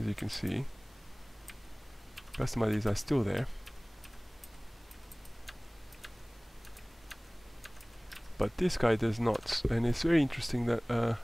as you can see. Custom IDs are still there but this guy does not and it's very interesting that uh,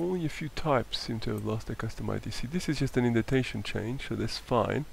only a few types seem to have lost their custom ID. See, this is just an indentation change, so that's fine.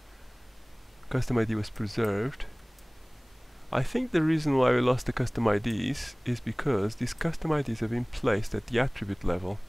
Custom ID was preserved. I think the reason why we lost the custom IDs is because these custom IDs have been placed at the attribute level,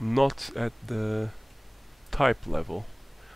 not at the type level.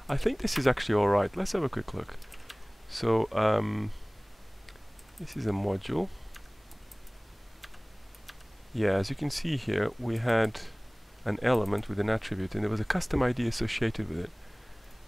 I think this is actually alright. Let's have a quick look. So, um, this is a module. Yeah, as you can see here, we had an element with an attribute and there was a custom ID associated with it.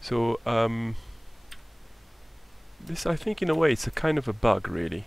So, um, this I think in a way it's a kind of a bug really.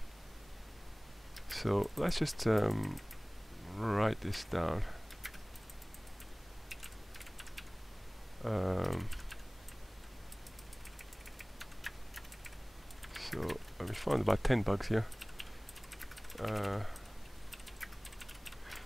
So let's just um, write this down. Um, so we found about 10 bugs here. Uh,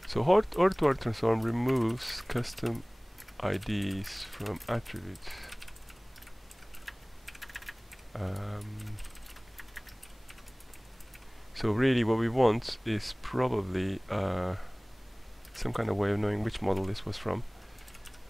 so org-to-org transform removes custom IDs from attributes. Um, so really what we want is probably uh, some kind of way of knowing which model this was from.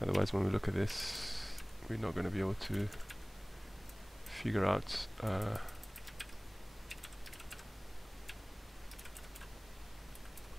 Otherwise when we look at this we're not going to be able to figure out uh,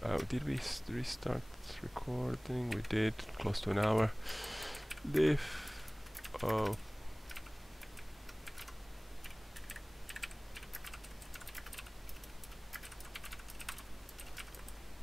Uh, did we restart recording? We did, close to an hour. Live. Oh.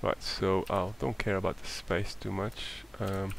Right, so I oh, don't care about the space too much. Um,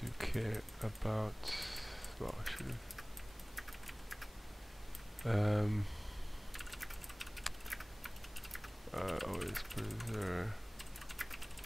do care about well I should um, uh, always preserve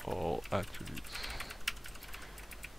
all attributes.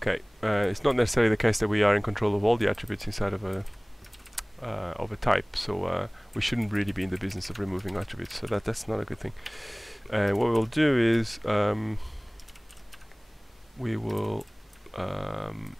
Okay, uh, it's not necessarily the case that we are in control of all the attributes inside of a uh, of a type, so uh, we shouldn't really be in the business of removing attributes. So that that's not a good thing. And what we'll do is um, we will um,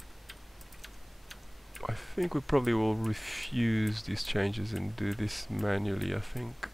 I think we probably will refuse these changes and do this manually, I think.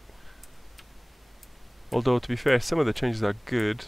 Although, to be fair, some of the changes are good.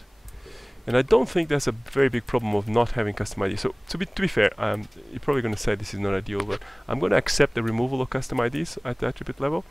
And I don't think there's a very big problem of not having custom IDs. So, to be, to be fair, um, you're probably going to say this is not ideal, but I'm going to accept the removal of custom IDs at the attribute level.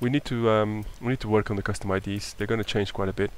We need to um, we need to work on the custom IDs. They're going to change quite a bit.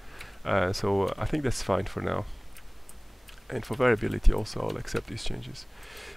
Uh, so, I think that's fine for now. And for variability also, I'll accept these changes.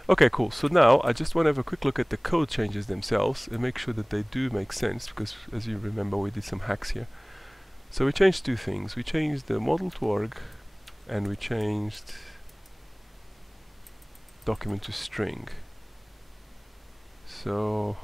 Okay, cool. So now I just want to have a quick look at the code changes themselves and make sure that they do make sense because as you remember we did some hacks here. So we changed two things. We changed the model to org and we changed document to string. So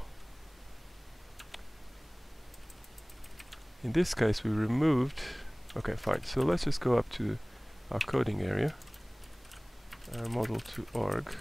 in this case we removed okay fine so let's just go up to our coding area uh, model to org.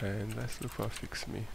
And let's look for fix me.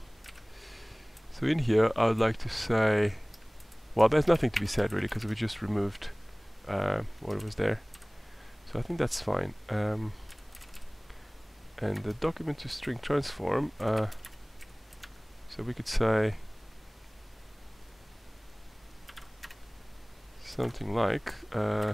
So in here I would like to say well there's nothing to be said really because we just removed uh, what was there. So I think that's fine. Um, and the document to string transform uh, so we could say something like uh,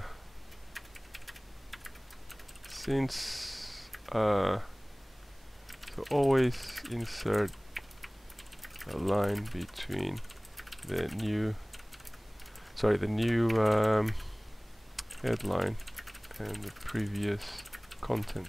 since uh, so always insert a line between the new sorry the new um, headline and the previous content.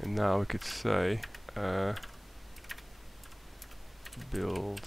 And now we could say uh, build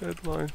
headline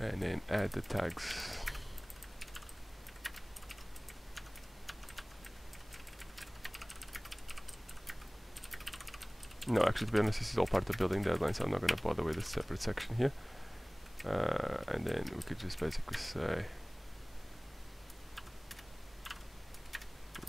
and then add the tags. No actually to be honest this is all part of the building deadline so I'm not going to bother with a separate section here. Uh, and then we could just basically say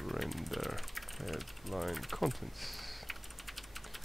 render headline contents.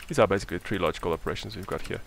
These are basically three logical operations we've got here.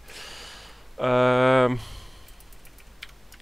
Um,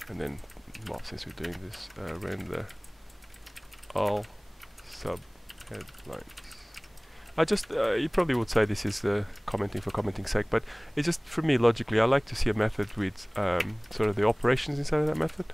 and then well since we're doing this uh, render all sub headlines I just uh, you probably would say this is uh, commenting for commenting sake but it's just for me logically I like to see a method with um, sort of the operations inside of that method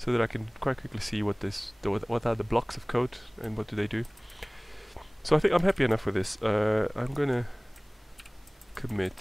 so that I can quite quickly see what this what, what are the blocks of code and what do they do. So I think I'm happy enough with this. Uh, I'm gonna commit.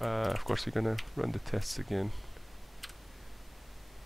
Uh, of course we're gonna run the tests again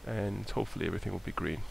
and hopefully everything will be green.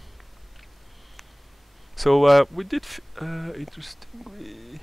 So uh, we did, uh, interestingly,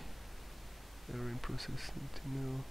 error in process, need to know.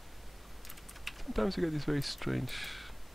Sometimes we get these very strange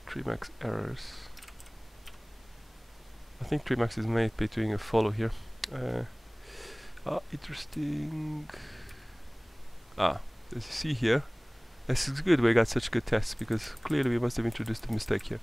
Treemacs errors. I think Treemacs is made by doing a follow here. Uh, ah, interesting. Ah, as you see here, this is good we got such good tests because clearly we must have introduced a mistake here.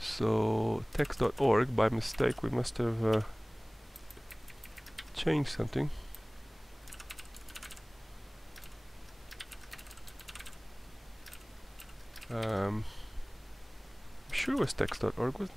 So text.org by mistake we must have uh, changed something. Um, I'm sure it was text.org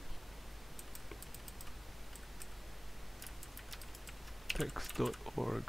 text.org.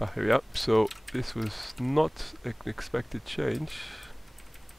Ah, here we are. So this was not an expected change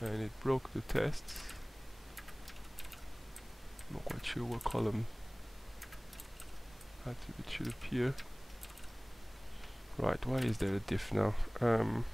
and it broke the tests. Not quite sure what column it should appear. Right, why is there a diff now? Um,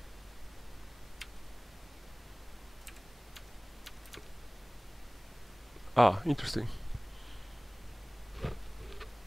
ah, interesting.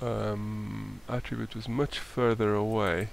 Um, attribute was much further away.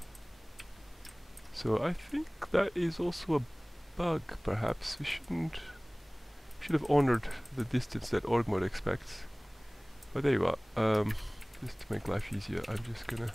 So I think that is also a bug, perhaps. We shouldn't... should have honored the distance that org mode expects. But there you are. Um, just to make life easier, I'm just gonna...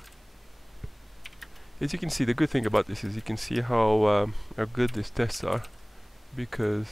As you can see, the good thing about this is you can see how, um, how good these tests are. Because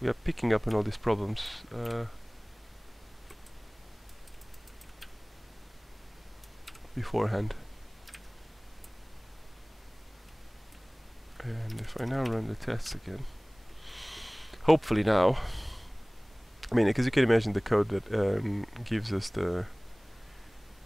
we are picking up on all these problems. Uh, beforehand. And if I now run the tests again, hopefully now, I mean, because you can imagine the code that um, gives us the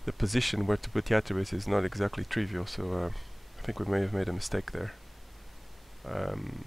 the position where to put the attributes is not exactly trivial, so uh, I think we may have made a mistake there. Um,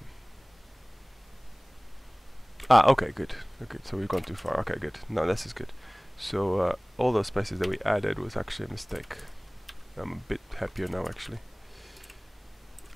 ah, okay, good. Okay, so we've gone too far. Okay, good. No, this is good. So uh, all those spaces that we added was actually a mistake. I'm a bit happier now, actually.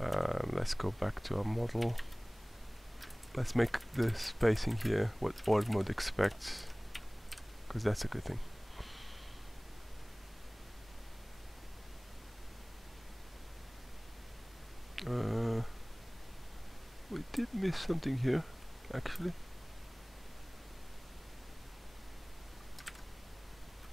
Um, let's go back to our model. Let's make the spacing here what org mode expects, because that's a good thing. Uh, we did miss something here, actually.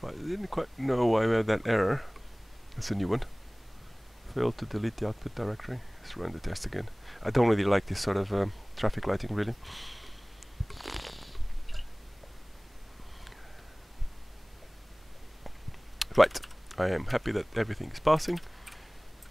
But I didn't quite know why we had that error. That's a new one. Failed to delete the output directory. Let's run the test again. I don't really like this sort of um, traffic lighting really. Right, I am happy that everything is passing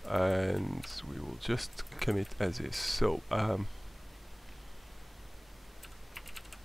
and we will just commit as is. So, um,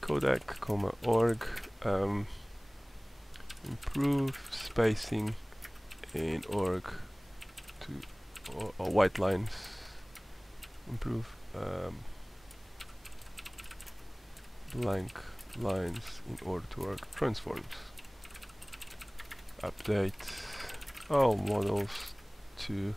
codec, comma, org, um, improve spacing in org to or, or white lines improve um, blank lines in order to org transforms update all models to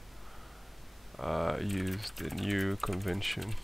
uh, use the new convention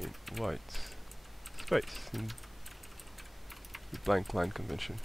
in white space in the blank line convention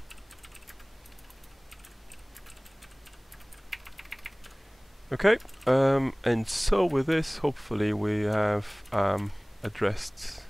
Okay, um, and so with this, hopefully we have um, addressed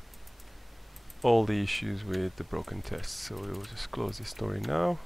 all the issues with the broken test. So we will just close this story now.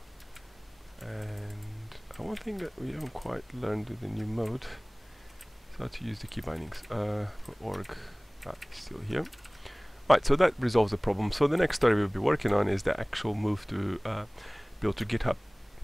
And uh, one thing that we haven't quite learned with the new mode is how to use the key bindings. Uh, org, ah, still here. Right, so that resolves the problem. So the next story we'll be working on is the actual move to uh, build to GitHub,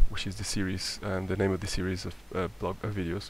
which is the series and the name of the series of uh, blog uh, videos.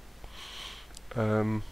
Um,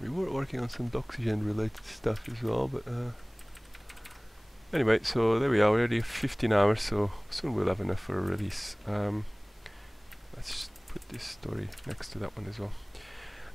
we were working on some Doxygen related stuff as well, but uh, anyway, so there we are, already 15 hours, so soon we'll have enough for a release. Um, let's put this story next to that one as well.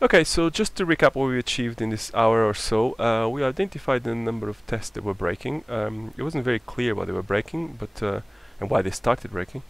Okay, so just to recap what we achieved in this hour or so, uh, we identified the number of tests that were breaking. Um, it wasn't very clear why they were breaking, but uh, and why they started breaking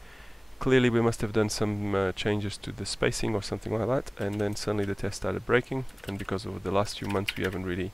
clearly we must have done some uh, changes to the spacing or something like that and then suddenly the test started breaking and because of the last few months we haven't really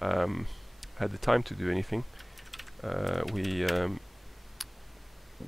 um, had the time to do anything. Uh, we um,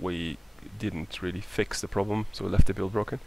we didn't really fix the problem so we left the build broken.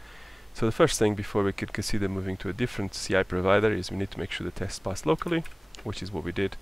So the first thing before we could consider moving to a different CI provider is we need to make sure the test passed locally which is what we did.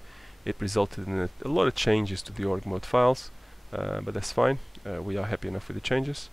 It resulted in a, a lot of changes to the org mode files uh, but that's fine. Uh, we are happy enough with the changes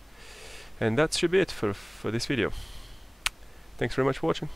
and that should be it for, for this video. Thanks very much for watching.